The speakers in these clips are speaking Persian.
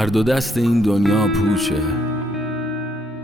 هر دو دست این دنیا پوچه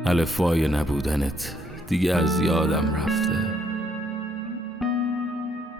الفای نبودنت دیگه از یادم رفته.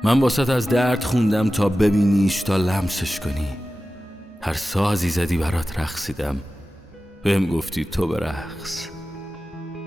من واسط از درد خوندم تا ببینیش تا لمسش کنی. هر سازی زدی برات رقصیدم. بهم گفتی تو برقص.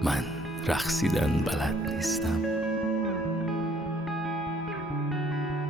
من رقصیدن بلد نیستم.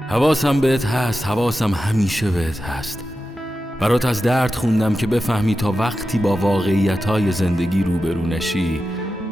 حواسم بهت هست حواسم همیشه بهت هست. برات از درد خوندم که بفهمی تا وقتی با واقعیت های زندگی روبرو نشی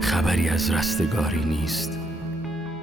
خبری از رستگاری نیست.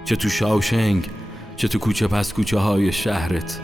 چه تو شاوشنگ چه تو کوچه پس کوچه های شهرت.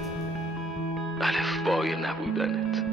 الفبای نبودنت.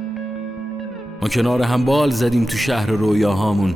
ما کنار هم بال زدیم تو شهر رویاهامون.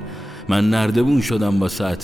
من نردبون شدم واسط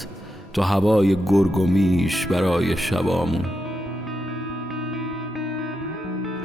تو هوای گرگ و میش برای شبامون.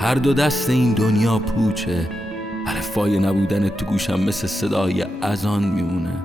هر دو دست این دنیا پوچه. الفای نبودن تو گوشم مثل صدای اذان میمونه.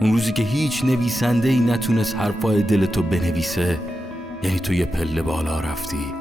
اون روزی که هیچ نویسنده ای نتونست حرفای دلتو بنویسه. یعنی تو یه پله بالا رفتی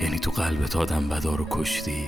یعنی تو قلبت آدم بدا رو کشتی.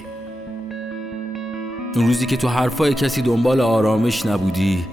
اون روزی که تو حرفای کسی دنبال آرامش نبودی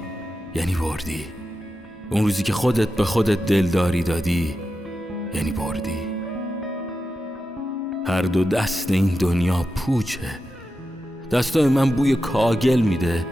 یعنی بردی. اون روزی که خودت به خودت دلداری دادی یعنی بردی. هر دو دست این دنیا پوچه. دستای من بوی کاگل میده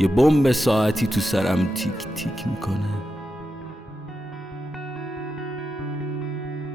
یه بمب ساعتی تو سرم تیک تیک می‌کنه.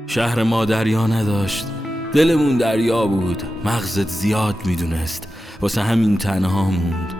شهر ما دریا نداشت. دلمون دریا بود. مغزت زیاد می‌دونست. واسه همین تنها موند.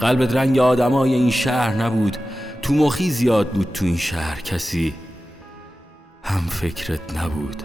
قلبت رنگ آدمای این شهر نبود. تو مخی زیاد بود تو این شهر. کسی هم فکرت نبود.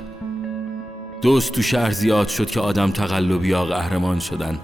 دوست تو شهر زیاد شد که آدم تقلبی یا قهرمان شدن.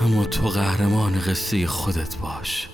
اما تو قهرمان قصه خودت باش.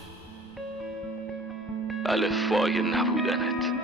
الفای نبودنت.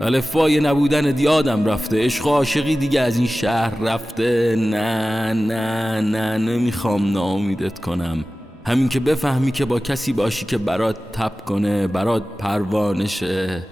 الفای نبودنت یادم رفته. عشق و عاشقی دیگه از این شهر رفته. نه نه نه نمی‌خوام ناامیدت کنم. همین که بفهمی که با کسی باشی که برات تپ کنه برات پروانشه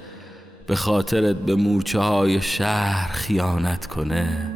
به خاطرت به مورچه های شهر خیانت کنه.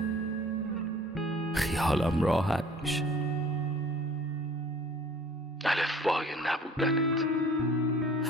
خیالم راحت میشه. الفای نبودنت.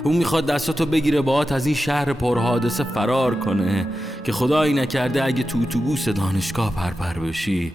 اون می‌خواد دستاتو بگیره باهات از این شهر پرحادثه فرار کنه که خدایی نکرده اگه تو اتوبوس دانشگاه پرپر بشی.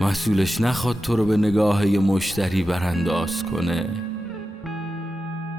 مسئولش نخواد تو رو به نگاه یه مشتری برانداز کنه.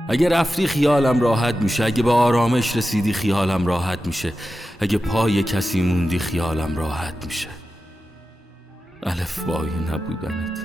اگه رفتی خیالم راحت میشه اگه به آرامش رسیدی خیالم راحت میشه. اگه پای کسی موندی خیالم راحت میشه. الفبای نبودنت.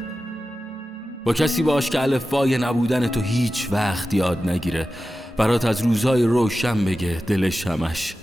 با کسی باش که الفبای نبودن تو هیچ وقت یاد نگیره. برات از روزهای روشن بگه دلش همش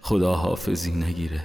خدا حافظی نگیره.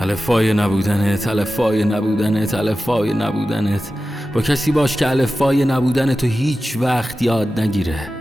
الفای نبودنت الفای نبودنت الفای نبودنت. با کسی باش که الفای نبودن تو هیچ وقت یاد نگیره.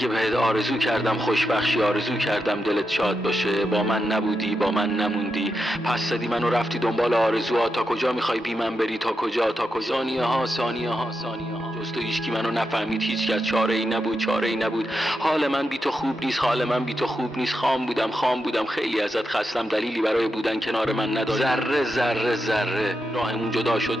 نگه بهت آرزو کردم خوشبخشی آرزو کردم دلت شاد باشه. با من نبودی با من نموندی. پس زدی منو رفتی دنبال آرزوها. تا کجا می‌خوای بی من بری؟ تا کجا؟ تا کجا؟ ثانیه ها ثانیه ها ثانیه ها تو هیچکی منو نفهمید هیچ کس چاره ای نبود چاره ای نبود. حال من بی تو خوب نیست حال من بی تو خوب نیست. خام بودم خام بودم. خیلی ازت خستم دلیلی برای بودن کنار من نداری ذره ذره ذره. راهمون جدا شد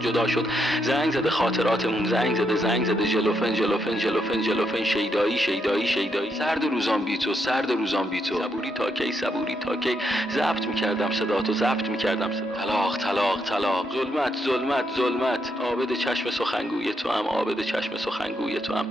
جدا شد. زنگ زده خاطراتمون زنگ زده زنگ زده. جلوفن جلوفن جلوفن جلوفن. شیدایی شیدایی شیدایی. سرد روزان بی تو سرد روزان بی تو. صبوری تا کی صبوری تا کی. ضبط می‌کردم صدا تو ضبط می‌کردم صدا طلاق طلاق طلاق. ظلمت ظلمت ظلمت. عابد چشم سخنگوی تو هم عابد چشم سخنگوی تو هم.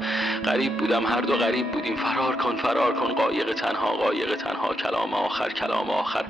غریب بودم هر دو غریب بودیم. فرار کن فرار کن. قایق تنها قایق تنها. کلام آخر کلام آخر.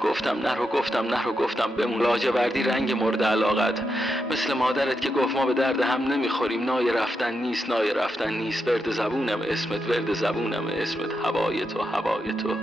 گفتم نه رو گفتم نه رو گفتم. بمون. لاجوردی رنگ مورد علاقت. مثل مادرت که گفت ما به درد هم نمی‌خوریم. نای رفتن نیست نای رفتن نیست. ورد زبونم اسمت ورد زبونم اسمت. هوای تو هوای تو.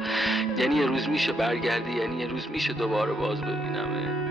یعنی یه روز میشه برگردی یعنی یه روز میشه دوباره باز ببینم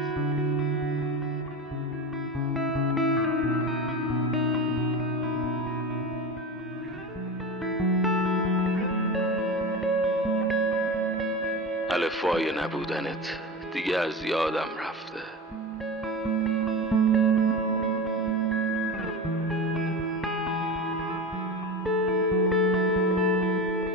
الفای نبودنت دیگه از یادم رفته.